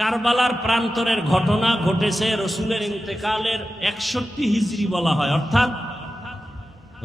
কারবালার প্রান্তরের ঘটনা ঘটেছে রসুলের ইন্তেকালের একষট্টি হিজড়ি বলা হয়। অর্থাৎ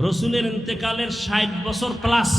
রসুলের ইন্তেকালের ষাট বছর প্লাস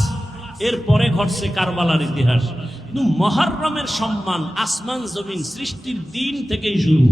এর পরে ঘটছে কারবালার ইতিহাস। কিন্তু মহারমের সম্মান, আসমান, জমিন, সৃষ্টির দিন থেকেই শুরু।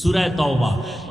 সূরায়ে তাওবা,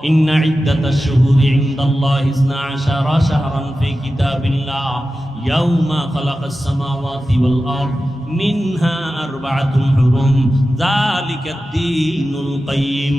ইন্না ইদ্দাতাশ শুহুরি ইনদাল্লাহি 12 শাহরান ফি কিতাবিল্লাহ, ইয়াউমা খালাকাস সামাওয়াতি ওয়াল আরদ। মিনহা আরবাআতুন হুরুম যালিকা দ্বীনুল কাইয়্যিম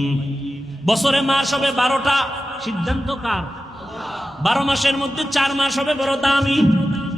বছরে মাস হবে 12টা সিদ্ধান্ত কার? বারো মাসের মধ্যে চার মাস হবে বড় দামি,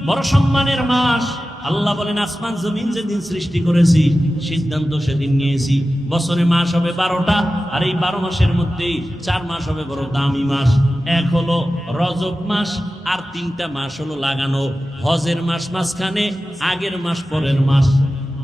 বড় সম্মানের মাস। আল্লাহ বলেন, আসমান, জমিন যেদিন সৃষ্টি করেছি, সিদ্ধান্ত সেদিন নিয়েছি। বছরে মাস হবে বারোটা, আর এই বারো মাসের মধ্যেই চার মাস হবে বড় দামি মাস। এক হলো রজব মাস, আর তিনটা মাস হলো লাগানো। হজের মাস মাঝখানে, আগের মাস পরের মাস।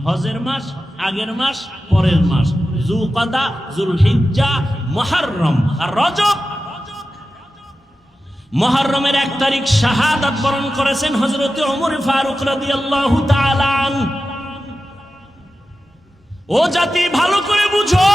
হজের মাস, আগের মাস, পরের মাস। জুকাদা জুল হিজ্জা মহারম, আর রজব মহরমের এক তারিখ শাহাদাত বরণ করেছেন হজরত ওমর ফারুক রাদিয়াল্লাহু তাআলা ও জাতি, ভালো করে বুঝো।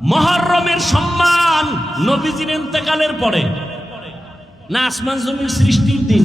মহরমের সম্মান নবীজির ইন্তেকালের পরে, না আসমান জমির সৃষ্টির দিন।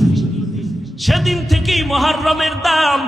সেদিন থেকেই মহরমের দাম।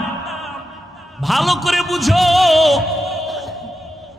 ভালো করে বুঝো।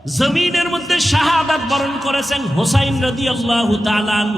জমিনের মধ্যে শাহাদাত বরণ করেছেন হোসাইন রাদি আল্লাহ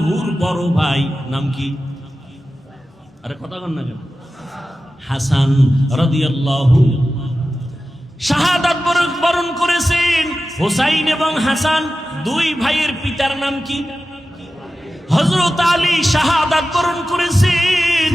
হুর বড় ভাই। নাম কি? আরে কথা কন না কেন? হাসান রাদি আল্লাহ শাহাদাত বরণ- করেছেন হোসাইন এবং হাসান। দুই ভাইয়ের পিতার নাম কি? হজরত আলী শাহাদাত বরণ করেছেন।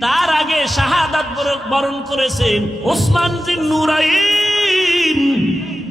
তার আগে শাহাদাত বরণ করেছেন ওসমান জিন নুরাইন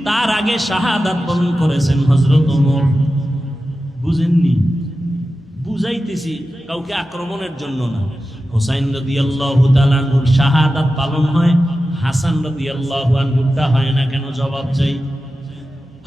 তার আগে শাহাদাত বরণ করেছেন হজরত ওমর। বুঝেননি? বুঝাইতেছি কাউকে আক্রমণের জন্য না। হোসাইন রদি আল্লাহ তালানুর শাহাদাত পালন হয়, হাসান রদি আল্লাহ আনহুরটা হয় না কেন জবাব চাই?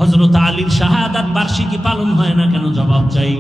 হজরত আলীর শাহাদাত বার্ষিকী পালন হয় না কেন জবাব চাই?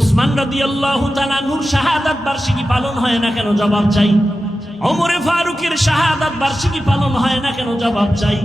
উসমান রদি আল্লাহ তালানুর শাহাদাত বার্ষিকী পালন হয় না কেন জবাব চাই? অমরে ফারুকের শাহাদাত বার্ষিকী পালন হয় না কেন জবাব চাই?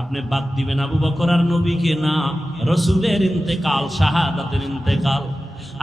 আপনি বাদ দিবেন আবু বকর আর নবীকে না, রসুলের ইন্তেকাল, শাহাদাতের ইন্তেকাল,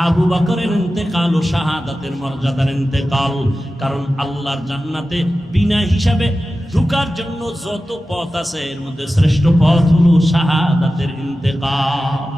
আবু বকরের ইন্তেকাল ও শাহাদাতের মর্যাদার ইন্তেকাল। কারণ আল্লাহর জান্নাতে বিনা হিসাবে ঢুকার জন্য যত পথ আছে, এর মধ্যে শ্রেষ্ঠ পথ হলো শাহাদাতের ইন্তেকাল।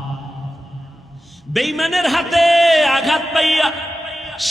বেইমানের হাতে আঘাত পাইয়া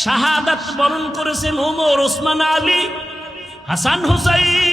শাহাদাত বরণ করেছেন ওমর, ওসমান আলী, হাসান হুসাইন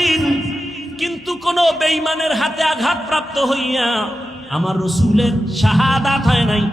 কিন্তু কোন বেইমানের হাতে আঘাত প্রাপ্ত হইয়া আমার রসুলের শাহাদাত হয় নাই,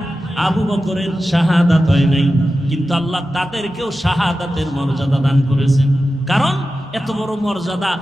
আবু বকরের শাহাদাত হয় নাই। কিন্তু আল্লাহ তাদেরকেও শাহাদাতের মর্যাদা দান করেছেন। কারণ এত বড় মর্যাদা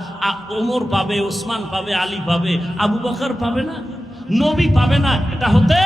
ওমর পাবে, ওসমান পাবে, আলী পাবে, আবু বকর পাবে না, নবী পাবে না, এটা হতে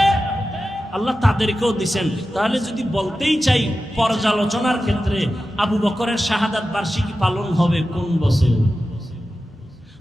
আল্লাহ তাদেরকেও দিছেন। তাহলে যদি বলতেই চাই, পর্যালোচনার ক্ষেত্রে আবু বকরের শাহাদাত বার্ষিকী পালন হবে কোন বছর?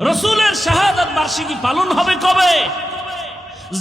রসুলের শাহাদাত বার্ষিকী পালন হবে কবে?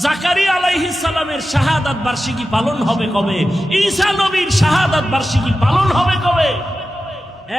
জাকারি আলাইহিস সালামের শাহাদাত বার্ষিকী পালন হবে কবে? ঈসা নবীর শাহাদাত বার্ষিকী পালন হবে কবে?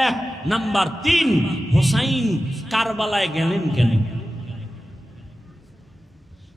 এক, নাম্বার তিন, হোসাইন কারবালায় গেলেন কেন?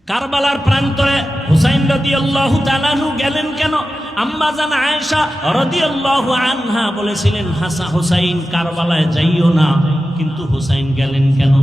কারবালার প্রান্তরে হুসাইন রাদিয়াল্লাহু তাআলাহু গেলেন কেন? আম্মা জান আয়েশা রাদিয়াল্লাহু আনহা বলেছিলেন, হাসা হুসাইন কারবালায় যাইও না। কিন্তু হুসাইন গেলেন কেন?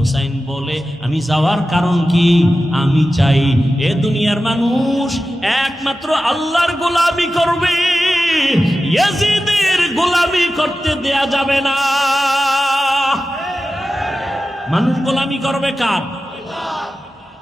হুসাইন বলে, আমি যাওয়ার কারণ কি? আমি চাই এ দুনিয়ার মানুষ একমাত্র আল্লাহর গোলামি করবে। ইয়াজিদের গোলামি করতে দেয়া যাবে না। মানুষ গোলামি করবে কার?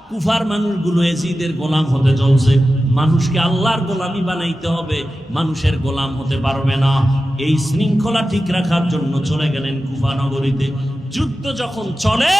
কুফার মানুষগুলো এজিদের গোলাম হতে চলছে। মানুষকে আল্লাহর গোলামি বানাইতে হবে। মানুষের গোলাম হতে পারবে না। এই শৃঙ্খলা ঠিক রাখার জন্য চলে গেলেন কুফা নগরীতে। যুদ্ধ যখন চলে,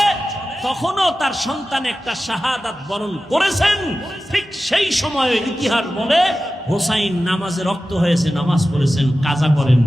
তখনও তার সন্তান একটা শাহাদাত বরণ করেছেন। ঠিক সেই সময়ে ইতিহাস বলে হোসাইন নামাজে রক্ত হয়েছে, নামাজ পড়েছেন, কাজা করেন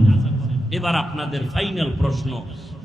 এবার আপনাদের ফাইনাল প্রশ্ন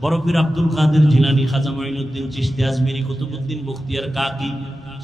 বরফির আব্দুল কাদের জিলানি, খাজা মাইনুদ্দিন চিশতি আজমিরি, কুতুবুদ্দিন বখতিয়ার কাকি,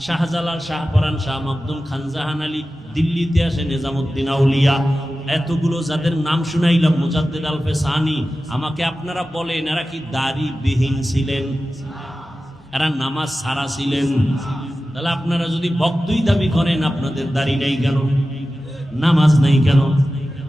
শাহজালাল শাহপরান, শাহ মাকদুম খান জাহান আলী, দিল্লিতে আসে নিজামুদ্দিন আউলিয়া। এতগুলো যাদের নাম শুনাইলাম, মুজাদ্দেদ আলফে সানি আমাকে আপনারা বলেন, এরা কি দাড়ি বিহীন ছিলেন? এরা নামাজ সারা ছিলেন। তাহলে আপনারা যদি ভক্তই দাবি করেন, আপনাদের দাড়ি নাই কেন? নামাজ নাই কেন?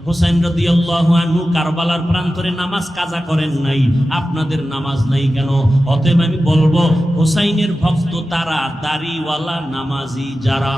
হোসেন রাদিয়াল্লাহু আনহু কারবালার প্রান্তরে নামাজ কাজা করেন নাই। আপনাদের নামাজ নাই কেন? অতএব আমি বলব, হোসাইনের ভক্ত তারা দাড়িওয়ালা নামাজি যারা।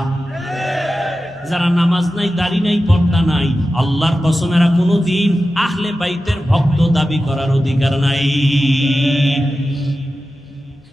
যারা নামাজ নাই, দাড়ি নাই, পর্দা নাই, আল্লাহর কসমেরা কোনো দিন আহলে বাইতের ভক্ত দাবি করার অধিকার নাই।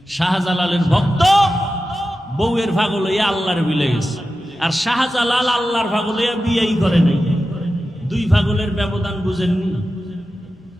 শাহজালালের ভক্ত বউয়ের ভাগ লইয়া আল্লাহর বিলে গেছে। আর শাহজালাল আল্লাহর ভাগ লইয়া বিয়েই করে নাই। দুই ভাগলের ব্যবধান বুঝেননি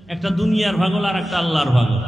একটা দুনিয়ার ভাগল আর একটা আল্লাহর ভাগল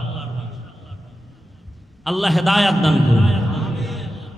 আল্লাহ হেদায়াত দান করুন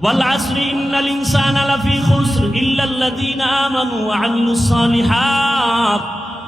والعصر إن الإنسان لفي خسر إلا الذين آمنوا وعملوا الصالحات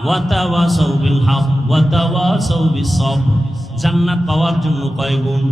وتواصوا بالحق وتواصوا بالصبر জান্নাত পাওয়ার জন্য কয় গুণ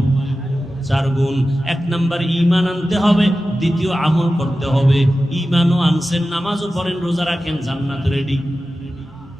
চার গুণ এক নাম্বার ইমান আনতে হবে দ্বিতীয় আমল করতে হবে ইমানও আনছেন নামাজও পড়েন রোজা রাখেন জান্নাত রেডি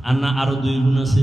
আর না আরো দুই গুণ আছে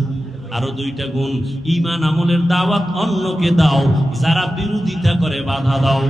আরো দুইটা গুণ ইমান আমলের দাওয়াত অন্যকে দাও যারা বিরোধিতা করে বাধা দাও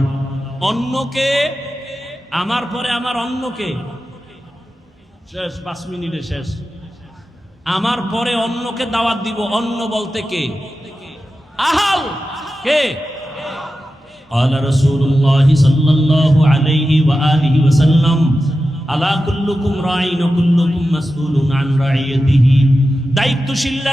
অন্যকে আমার পরে আমার অন্যকে শেষ পাঁচ মিনিটে শেষ আমার পরে অন্যকে দাওয়াত দিব অন্য বলতে কে আহাল কে قال رسول الله صلى الله عليه وآله وسلم আলা কুল্লুকুম রাইন কুল্লুকুম মাসউলুন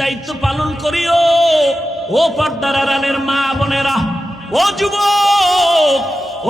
দায়িত্ব পালন করিও। ও পর্দার আড়ালের মা বোনেরা, ও যুব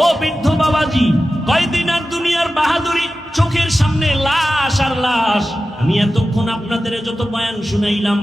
ও বৃদ্ধ বাবাজি, কয়দিন আর দুনিয়ার বাহাদুরি চোখের সামনে লাশ আর লাশ। আমি এতক্ষণ আপনাদের যত বয়ান শুনাইলাম,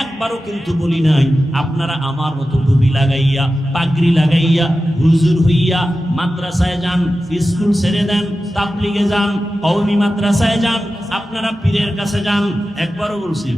একবারও কিন্তু বলি নাই, আপনারা আমার মতো টুপি লাগাইয়া, পাগড়ি লাগাইয়া, হুজুর হইয়া মাদ্রাসায় যান, স্কুল ছেড়ে দেন, তাবলিগে যান, কওমি মাদ্রাসায় যান, আপনারা পীরের কাছে যান, একবারও বলছি।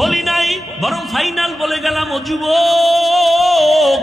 বলি নাই, বরং ফাইনাল বলে গেলাম, ও যুবক,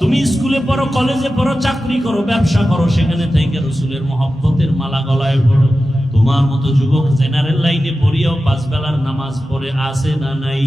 তুমি স্কুলে পড়ো, কলেজে পড়ো, চাকরি করো, ব্যবসা করো, সেখানে থেকে রসুলের মহব্বতের মালা গলায় পড়ো তোমার মতো যুবক জেনারেল লাইনে পড়িয়াও পাঁচ বেলার নামাজ পড়ে আসে না নাই?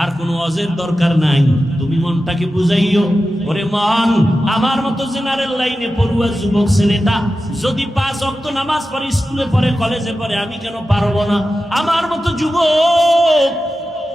আর কোনো অজের দরকার নাই। তুমি মনটাকে বুঝাইও। ওরে মন আমার মতো জেনারেল লাইনে পড়ুয়া যুবক ছেলেটা যদি পাঁচ অক্ত নামাজ পড়ে, স্কুলে পড়ে, কলেজে পড়ে, আমি কেন পারব না? আমার মতো যুবক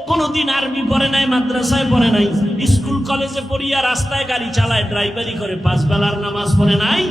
কোনদিন আরবি পড়ে নাই, মাদ্রাসায় পড়ে নাই, স্কুল কলেজে পড়িয়া রাস্তায় গাড়ি চালায়, ড্রাইভারি করে পাঁচ বেলার নামাজ পড়ে নাই?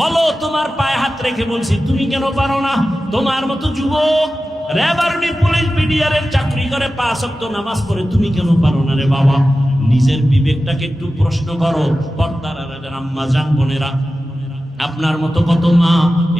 বলো, তোমার পায়ে হাত রেখে বলছি, তুমি কেন পারো না? তোমার মতো যুবক র্যাব আর্মি পুলিশ বিডিআরের চাকরি করে, পাঁচ শক্ত নামাজ পড়ে, তুমি কেন পারো না রে বাবা? নিজের বিবেকটাকে একটু প্রশ্ন করো পর্দার আম্মা, জান বোনেরা। আপনার মতো কত মা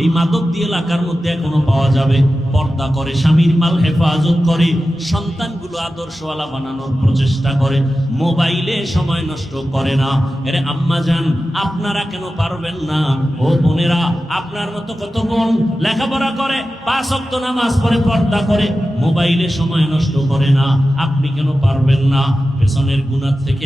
এই মাদক দিয়ে এলাকার মধ্যে এখনও পাওয়া যাবে? পর্দা করে, স্বামীর মাল হেফাজত করে, সন্তানগুলো আদর্শওয়ালা বানানোর প্রচেষ্টা করে, মোবাইলে সময় নষ্ট করে না। এরে আম্মা যান, আপনারা কেন পারবেন না? ও বোনেরা, আপনার মতো কত বোন লেখাপড়া করে, পাঁচ অক্ত নামাজ পরে পর্দা করে মোবাইলে সময় নষ্ট করে না, আপনি কেন পারবেন না? পেছনের গুণার থেকে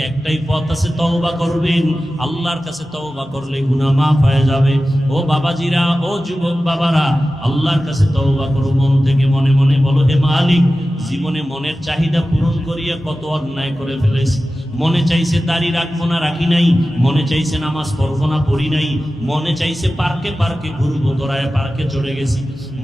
একটাই পথ আছে, তওবা করবেন। আল্লাহর কাছে তওবা করলে গুনাহ মাফ হয়ে যাবে। ও বাবাজিরা, ও যুবক বাবারা, আল্লাহর কাছে তওবা করো। মন থেকে মনে মনে বলো, হে মালিক, জীবনে মনের চাহিদা পূরণ করিয়া কত অন্যায় করে ফেলেছি। মনে চাইছে দাড়ি রাখব না, রাখি নাই। মনে চাইছে নামাজ পড়ব না, পড়ি নাই। মনে চাইছে পার্কে পার্কে ঘুরবো, দোড়ায় পার্কে চলে গেছি।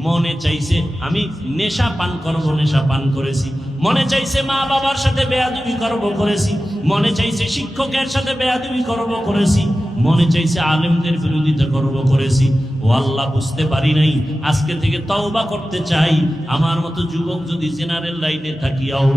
মনে চাইছে আমি নেশা পান করব, নেশা পান করেছি। মনে চাইছে মা বাবার সাথে বেয়াদুবি করব, করেছি। মনে চাইছে শিক্ষকের সাথে বেয়াদুবি করব, করেছি। মনে চাইছে আলেমদের বিরোধিতা গর্ব করেছি। ও আল্লাহ বুঝতে পারি নাই, আজকে থেকে তওবা করতে চাই। আমার মতো যুবক যদি জেনারেল লাইনে থাকিয়াও,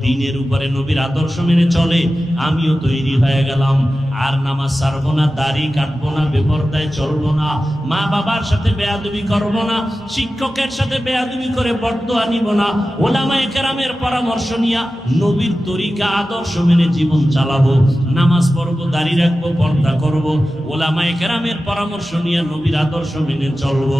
দিনের উপরে নবীর আদর্শ মেনে চলে, আমিও তৈরি হয়ে গেলাম। আর নামাজ সারবো না, দাড়ি কাটবো না, বেপরদায় চলবো না, মা বাবার সাথে বেয়াদবি করব না, শিক্ষকের সাথে বেয়াদবি করে বড্ড আনিব না, ওলামায়ে কেরামের পরামর্শ নিয়া নবীর তরিকা, আদর্শ মেনে জীবন চালাবো, নামাজ পড়ব, দাড়ি রাখব, পর্দা করব, ওলামায়ে কেরামের পরামর্শ নিয়ে নবীর আদর্শ মেনে চলবো।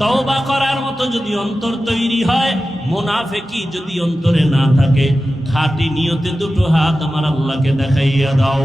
তওবা করার মতো যদি অন্তর তৈরি হয়, মোনাফেকি যদি অন্তরে না থাকে, খাঁটি নিয়তে দুটো হাত আমার আল্লাহকে দেখাইয়া দাও।